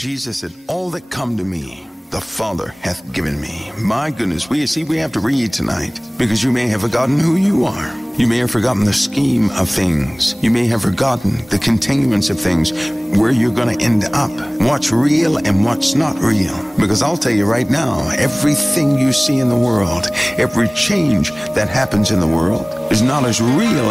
Jesus said, All that come to me, the Father hath given me. My goodness, we see we have to read tonight because you may have forgotten who you are. You may have forgotten the scheme of things. You may have forgotten the continuance of things, where you're going to end up, what's real and what's not real. Because I'll tell you right now, everything you see in the world, every change that happens in the world is not as real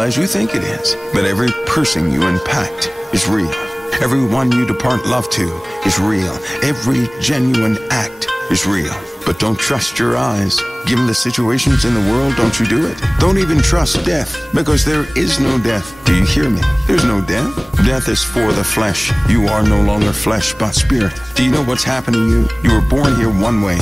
as you think it is. But every person you impact is real. Everyone you depart love to is real. Every genuine act is real. But don't trust your eyes. Given the situations in the world, don't you do it. Don't even trust death because there is no death. Do you hear me? There's no death. Death is for the flesh. You are no longer flesh but spirit. Do you know what's happening to you? You were born here one way.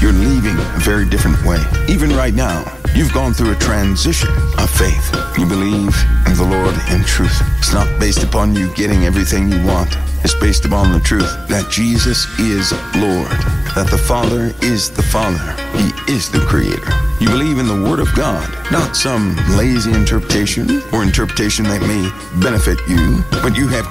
You're leaving a very different way. Even right now, you've gone through a transition of faith. You believe in the Lord in truth. It's not based upon you getting everything you want. It's based upon the truth that Jesus is Lord, that the Father is the Father. He is the Creator. You believe in the Word of God, not some lazy interpretation or interpretation that may benefit you, but you have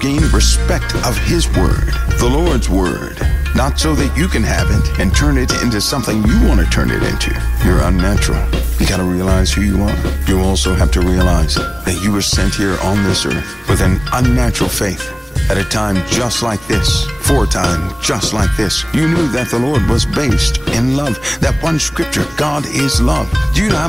gained respect of His Word, the Lord's Word, not so that you can have it and turn it into something you want to turn it into. You're unnatural. You got to realize who you are. You also have to realize that you were sent here on this earth with an unnatural faith at a time just like this, for a time just like this, you knew that the Lord was based in love. That one scripture, God is love. Do you know how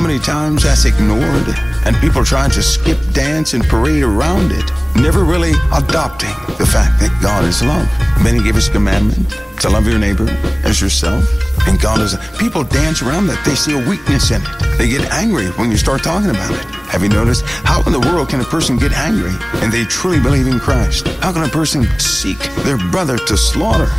many times that's ignored? And people trying to skip, dance, and parade around it, never really adopting the fact that God is love. Then He gave us a commandment to love your neighbor as yourself. And God is, people dance around that. They see a weakness in it. They get angry when you start talking about it. Have you noticed? How in the world can a person get angry and they truly believe in Christ? How can a person seek their brother to slaughter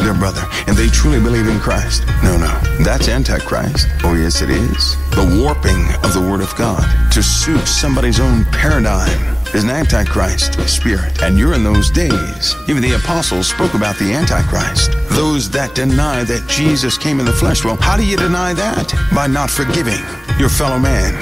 their brother and they truly believe in Christ? No, no. That's Antichrist. Oh, yes, it is. The warping of the Word of God to suit somebody's own paradigm is an antichrist spirit. And you're in those days. Even the apostles spoke about the antichrist. Those that deny that Jesus came in the flesh. Well, how do you deny that? By not forgiving your fellow man.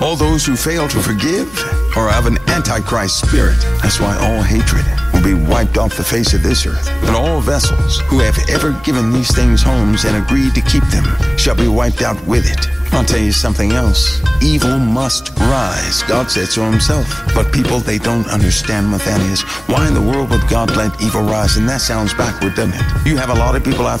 All those who fail to forgive are of an antichrist spirit. That's why all hatred will be wiped off the face of this earth. But all vessels who have ever given these things homes and agreed to keep them shall be wiped out with it. I'll tell you something else. Evil must rise. God said so himself. But people, they don't understand what that is. Why in the world would God let evil rise? And that sounds backward, doesn't it? You have a lot of people out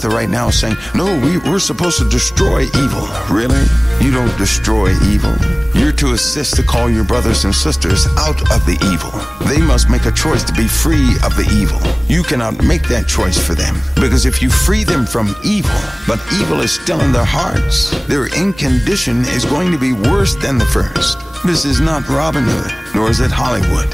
there right now saying, no, we, we're supposed to destroy evil. Really? You don't destroy evil. You're to assist to call your brothers and sisters out of the evil. They must make a choice to be free of the evil. You cannot make that choice for them. Because if you free them from evil, but evil is still in their hearts, they're their condition is going to be worse than the first. This is not Robin Hood, nor is it Hollywood.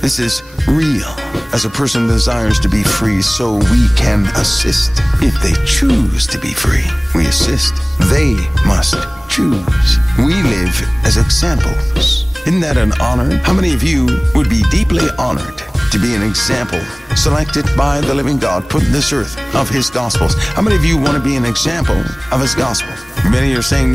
This is real. As a person desires to be free, so we can assist. If they choose to be free, we assist. They must choose. We live as examples. Isn't that an honor? How many of you would be deeply honored to be an example selected by the living God put in this earth of his gospels? How many of you want to be an example of his gospel? Many are saying,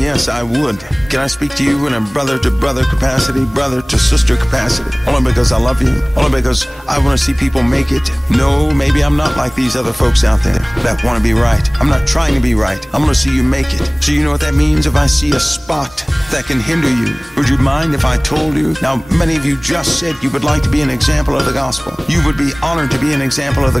Yes, I would. Can I speak to you in a brother to brother capacity, brother to sister capacity? Only because I love you, only because I want to see people make it. No, maybe I'm not like these other folks out there that want to be right. I'm not trying to be right. I'm going to see you make it. So, you know what that means? If I see a spot that can hinder you, would you mind if I told you? Now, many of you just said you would like to be an example of the gospel. You would be honored to be an example of the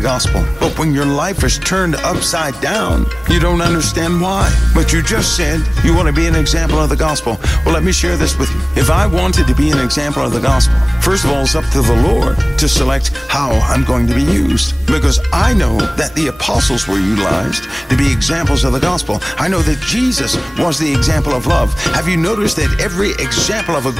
gospel. But when your life is turned upside down, you don't understand why. But you just said you want to be an example of the gospel. Well, let me share this with you. If I wanted to be an example of the gospel, first of all, it's up to the Lord to select how I'm going to be used. Because I know that the apostles were utilized to be examples of the gospel. I know that Jesus was the example of love. Have you noticed that every example of a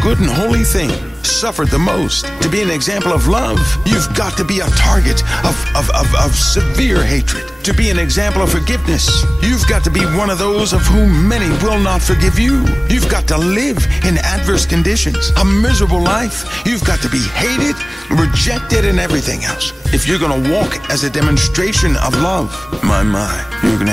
good and holy thing suffered the most? To be an example of love, you've got to be a target of, of, of, of severe hatred. To be an example of forgiveness, you've got to be one of those of whom many will not forgive you. You've got to live in adverse conditions, a miserable life. You've got to be hated, rejected, and everything else. If you're going to walk as a demonstration of love, my, my, you're going to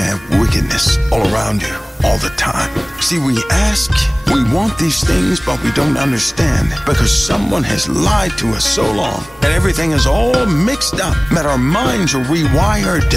have wickedness all around you. All the time. See, we ask, we want these things, but we don't understand because someone has lied to us so long and everything is all mixed up that our minds are rewired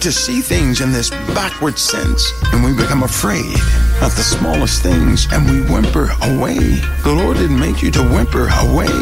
to see things in this backward sense and we become afraid of the smallest things and we whimper away. The Lord didn't make you to whimper away.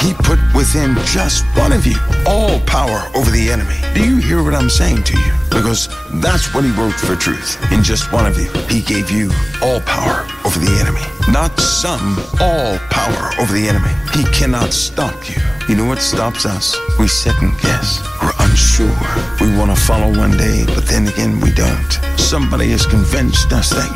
He put within just one of you all power over the enemy. Do you hear what I'm saying to you? Because that's what he wrote for truth. In just one of you, he gave you all power over the enemy. Not some, all power over the enemy. He cannot stop you. You know what stops us? We second guess. We're unsure. We want to follow one day, but then again, we don't. Somebody has convinced us that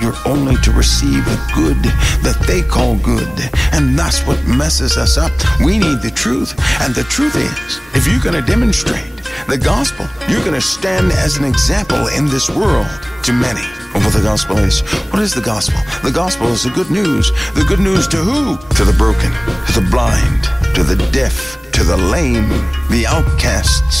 you're only to receive the good that they call good. And that's what messes us up. We need the truth. And the truth is, if you're going to demonstrate the gospel, you're going to stand as an example in this world to many of what the gospel is. What is the gospel? The gospel is the good news. The good news to who? To the broken, to the blind, to the deaf, to the lame, the outcasts,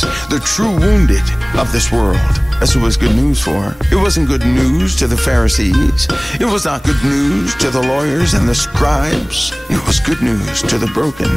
the true wounded of this world. That's what was good news for. It wasn't good news to the Pharisees. It was not good news to the lawyers and the scribes. It was good news to the broken,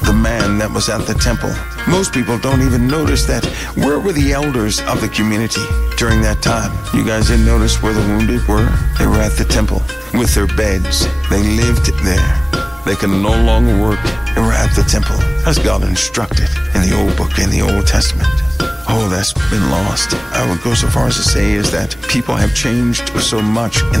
the man that was at the temple. Most people don't even notice that. Where were the elders of the community during that time? You guys didn't notice where the wounded were? They were at the temple with their beds. They lived there. They could no longer work. They were at the temple, as God instructed in the Old Book, in the Old Testament. Oh, that's been lost. I would go so far as to say is that people have changed so much in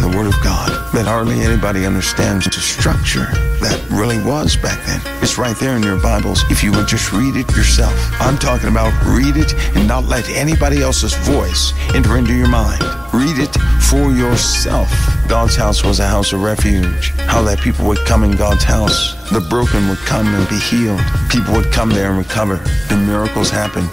the Word of God that hardly anybody understands the structure that really was back then. It's right there in your Bibles if you would just read it yourself. I'm talking about read it and not let anybody else's voice enter into your mind. Read it for yourself. God's house was a house of refuge. How that people would come in God's house. The broken would come and be healed. People would come there and recover. The miracles happened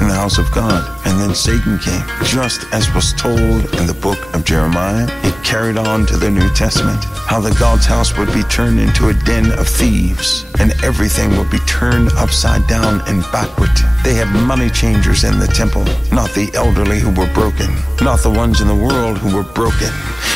in the house of God. And then Satan came. Just as was told in the book of Jeremiah, it carried on to the New Testament. How the God's house would be turned into a den of thieves and everything would be turned upside down and backward. They had money changers in the temple, not the elderly who were broken, not the ones in the world who were broken.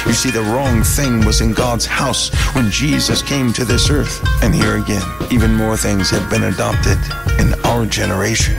You see, the wrong thing was in God's house when Jesus came to this earth. And here again, even more things have been adopted in our generation.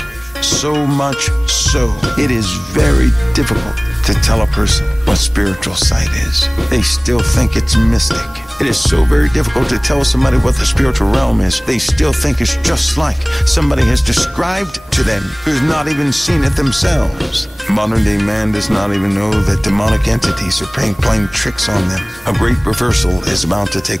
So much so, it is very difficult to tell a person what spiritual sight is. They still think it's mystic. It is so very difficult to tell somebody what the spiritual realm is. They still think it's just like somebody has described to them who's not even seen it themselves. Modern day man does not even know that demonic entities are playing, tricks on them. A great reversal is about to take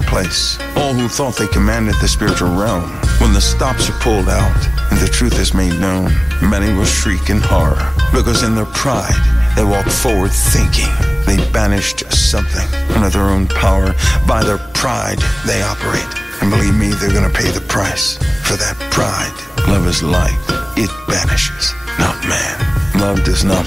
place. All who thought they commanded the spiritual realm, when the stops are pulled out and the truth is made known, many will shriek in horror because in their pride, they walk forward thinking they banished something under their own power. By their pride, they operate. And believe me, they're going to pay the price for that pride. Love is light, it banishes, not man. Love does not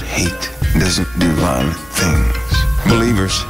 hate, doesn't do violent things. Believers,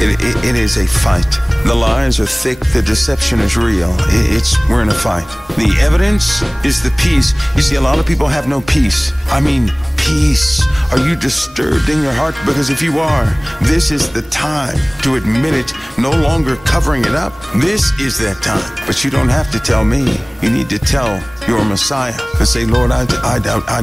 it, it, it is a fight. The lies are thick, the deception is real. It, it's we're in a fight. The evidence is the peace. You see, a lot of people have no peace. I mean, peace. Are you disturbed in your heart? Because if you are, this is the time to admit it, no longer covering it up. This is that time. But you don't have to tell me. You need to tell your Messiah and say, Lord, I, I, I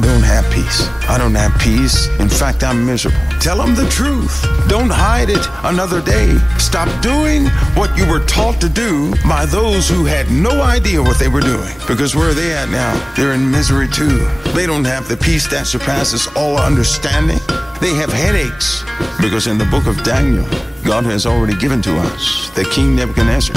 don't have peace. I don't have peace. In fact, I'm miserable. Tell them the truth. Don't hide it another day. Stop doing what you were taught to do by those who had no idea what they were doing. Because where are they at now? They're in misery too. They don't have the peace that surpasses all understanding. They have headaches. Because in the book of Daniel, God has already given to us that King Nebuchadnezzar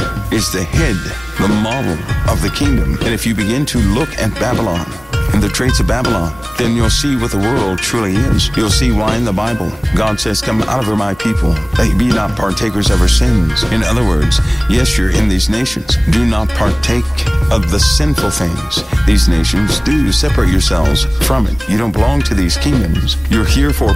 is the head, the model of the kingdom. And if you begin to look at Babylon and the traits of Babylon, then you'll see what the world truly is. You'll see why in the Bible God says, Come out of her, my people, that be not partakers of her sins. In other words, yes, you're in these nations. Do not partake of the sinful things these nations do. Separate yourselves from it. You don't belong to these kingdoms. You're here for a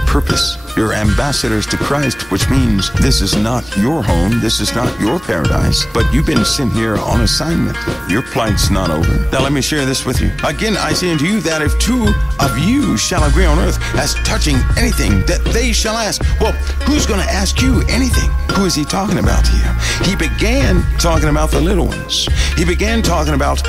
purpose. You're ambassadors to Christ, which means this is not your home, this is not your paradise, but you've been sent here on assignment. Your plight's not over. Now let me share this with you. Again, I see say you that if two of you shall agree on earth as touching anything that they shall ask, well, who's going to ask you anything? Who is he talking about here? He began talking about the little ones. He began talking about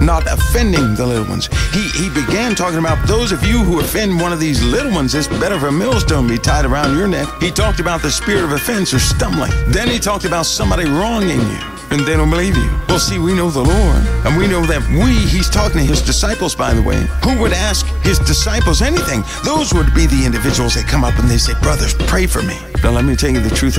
not offending the little ones. He, he began talking about those of you who offend one of these little ones, it's better for a millstone be tied around your neck. He talked about the spirit of offense or stumbling. Then he talked about somebody wronging you and they don't believe you. Well, see, we know the Lord, and we know that we, he's talking to his disciples, by the way, who would ask his disciples anything. Those would be the individuals that come up and they say, Brothers, pray for me. Now, let me tell you the truth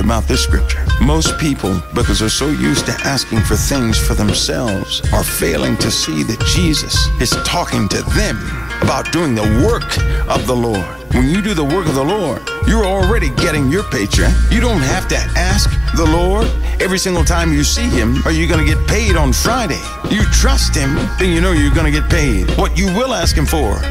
about this scripture. Most people, because they're so used to asking for things for themselves, are failing to see that Jesus is talking to them about doing the work of the Lord. When you do the work of the Lord, you're already getting your paycheck. You don't have to ask the Lord every single time you see Him, are you going to get paid on Friday? You trust Him, then you know you're going to get paid. What you will ask Him for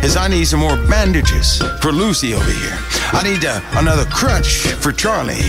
is, I need some more bandages for Lucy over here. I need uh, another crutch for Charlie.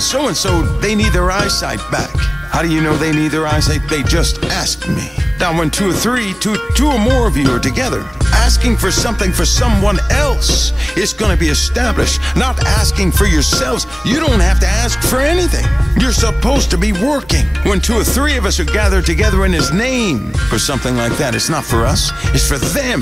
So and so, they need their eyesight back. How do you know they need their eyesight? They just asked me. Now, when two or three, two, two or more of you are together, asking for something for someone else is going to be established, not asking for yourselves. You don't have to ask for anything. You're supposed to be working. When two or three of us are gathered together in His name for something like that, it's not for us, it's for them.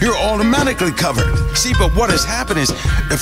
You're automatically covered. See, but what has happened is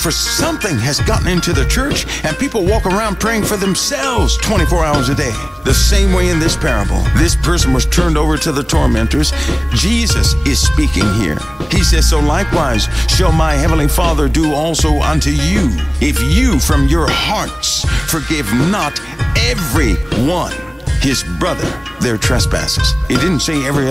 for something has gotten into the church and people walk around praying for themselves 24 hours a day. The same way in this parable, this person was turned over to the tormentors. Jesus is speaking here. He says, So likewise shall my heavenly Father do also unto you, if you from your hearts forgive not every one his brother their trespasses. It didn't say every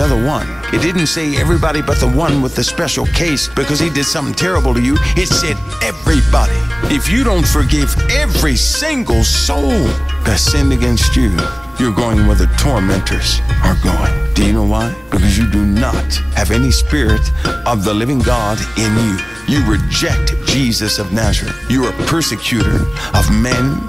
other one. It didn't say everybody but the one with the special case because he did something terrible to you. It said everybody. If you don't forgive every single soul that sinned against you, you're going where the tormentors are going. Do you know why? Because you do not have any spirit of the living God in you. You reject Jesus of Nazareth. You're a persecutor of men.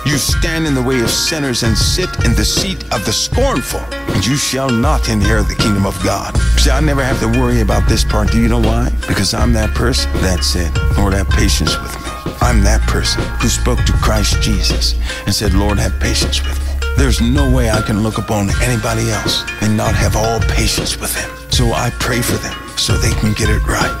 You stand in the way of sinners and sit in the seat of the scornful. And you shall not inherit the kingdom of God. See, I never have to worry about this part. Do you know why? Because I'm that person. That's it. Lord, have patience with me. I'm that person who spoke to Christ Jesus and said, Lord, have patience with me. There's no way I can look upon anybody else and not have all patience with them. So I pray for them so they can get it right.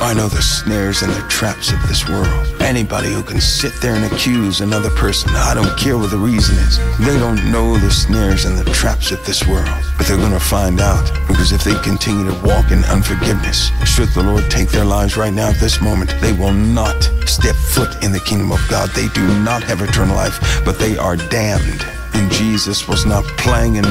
I know the snares and the traps of this world. Anybody who can sit there and accuse another person, I don't care what the reason is. They don't know the snares and the traps of this world. But they're going to find out because if they continue to walk in unforgiveness, should the Lord take their lives right now at this moment, they will not step foot in the kingdom of God. They do not have eternal life, but they are damned. And Jesus was not playing in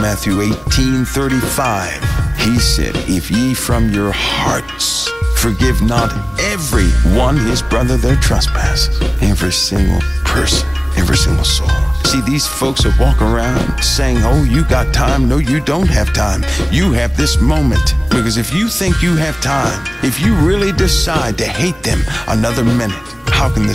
Matthew 18 35. He said, If ye from your hearts forgive not every one his brother their trespasses, every single person, every single soul. See, these folks that walk around saying, Oh, you got time. No, you don't have time. You have this moment. Because if you think you have time, if you really decide to hate them another minute, how can the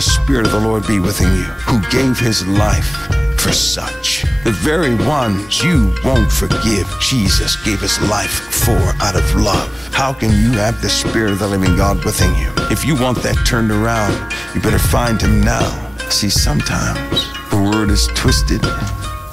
Spirit of the Lord be within you who gave his life? For such. The very ones you won't forgive, Jesus gave his life for out of love. How can you have the Spirit of the living God within you? If you want that turned around, you better find him now. See, sometimes the word is twisted.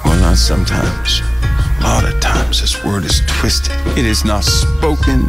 Well, not sometimes. A lot of times this word is twisted. It is not spoken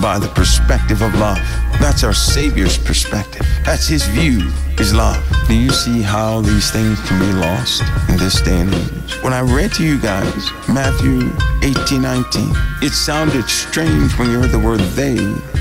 by the perspective of love. That's our Savior's perspective. That's his view, his love. Do you see how these things can be lost in this day and age? When I read to you guys Matthew 18, 19, it sounded strange when you heard the word they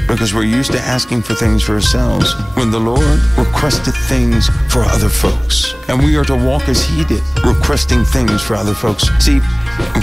because we're used to asking for things for ourselves when the Lord requested things for other folks. And we are to walk as he did, requesting things for other folks. See,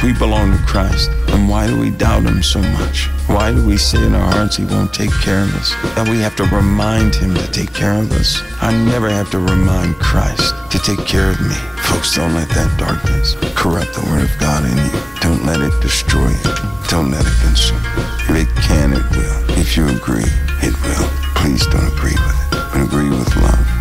we belong to Christ. And why do we doubt him so much? Why do we say in our hearts he won't take care of us? That we have to remind him to take care of us? I never have to remind Christ to take care of me. Folks, don't let that darkness corrupt the word of God in you. Don't let it destroy you. Don't let it consume you. If it can, it will. If you agree, it will. Please don't agree with it, but agree with love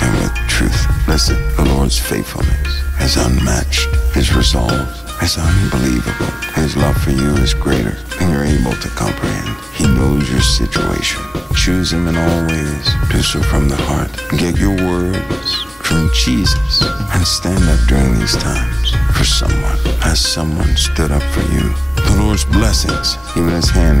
and with truth. Listen, the Lord's faithfulness is unmatched. His resolve is unbelievable. His love for you is greater than you're able to comprehend. He knows your situation. Choose him in all ways. Do so from the heart. Get your words from Jesus and stand up during these times for someone. Has someone stood up for you? The Lord's blessings, even his hand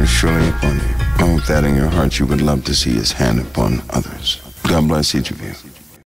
is surely upon you. I hope that in your heart you would love to see his hand upon others. God bless each of you.